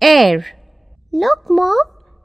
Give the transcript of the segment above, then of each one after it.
Air. Look, Mom,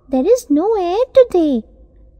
there is no air today.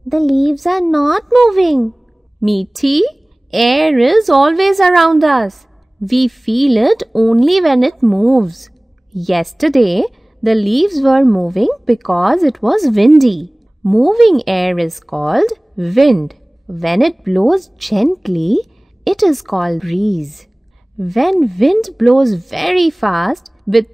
The leaves are not moving. Meaty, air is always around us. We feel it only when it moves. Yesterday, the leaves were moving because it was windy. Moving air is called wind. When it blows gently, it is called breeze. When wind blows very fast with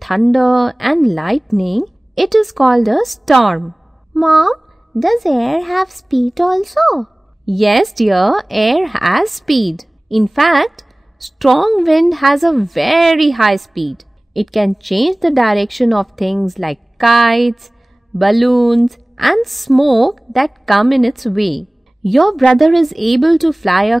thunder and lightning, it is called a storm. Mom, does air have speed also? Yes, dear, air has speed. In fact, strong wind has a very high speed. It can change the direction of things like kites, balloons, and smoke that come in its way. Your brother is able to fly a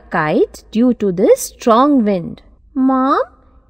kite due to this strong wind. Mom,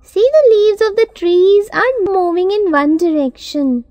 see the leaves of the trees are moving in one direction.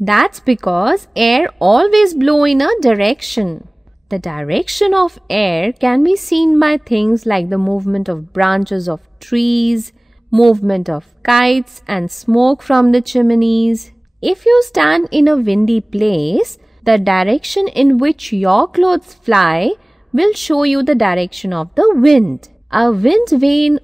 That's because air always blow in a direction. The direction of air can be seen by things like the movement of branches of trees, movement of kites and smoke from the chimneys. If you stand in a windy place, the direction in which your clothes fly will show you the direction of the wind. A wind vane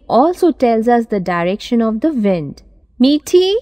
also tells us the direction of the wind. Meaty,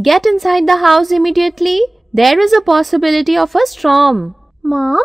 get inside the house immediately. There is a possibility of a storm. Mom,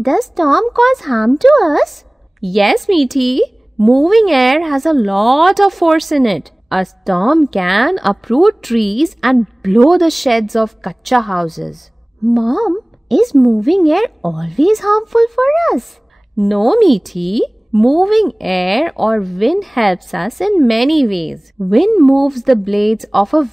does storm cause harm to us? Yes, Meaty. Moving air has a lot of force in it. A storm can uproot trees and blow the sheds of kacha houses. Mom, is moving air always harmful for us? No, Meaty. Moving air or wind helps us in many ways. Wind moves the blades of a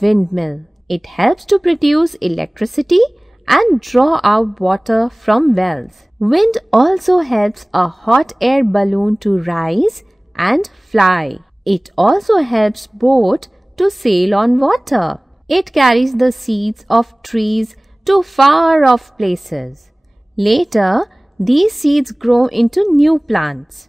windmill. It helps to produce electricity and draw out water from wells. Wind also helps a hot air balloon to rise and fly. It also helps boat to sail on water. It carries the seeds of trees to far off places. Later, these seeds grow into new plants.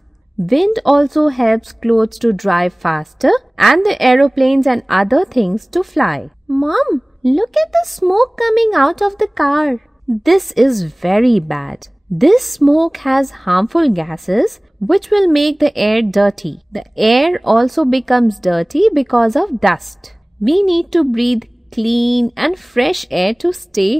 Wind also helps clothes to drive faster and the aeroplanes and other things to fly. Mom, look at the smoke coming out of the car. This is very bad. This smoke has harmful gases which will make the air dirty. The air also becomes dirty because of dust. We need to breathe clean and fresh air to stay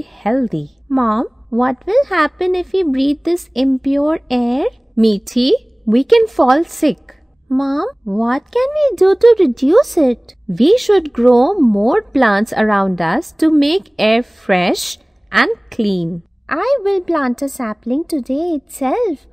healthy. Mom, what will happen if we breathe this impure air? Meaty, we can fall sick. Mom, what can we do to reduce it? We should grow more plants around us to make air fresh and clean. I will plant a sapling today itself.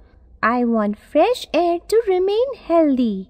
I want fresh air to remain healthy.